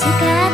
スカー